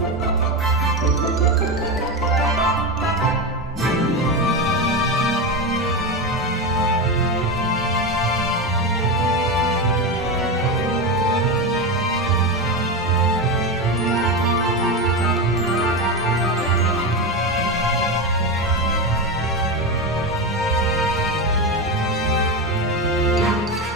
Música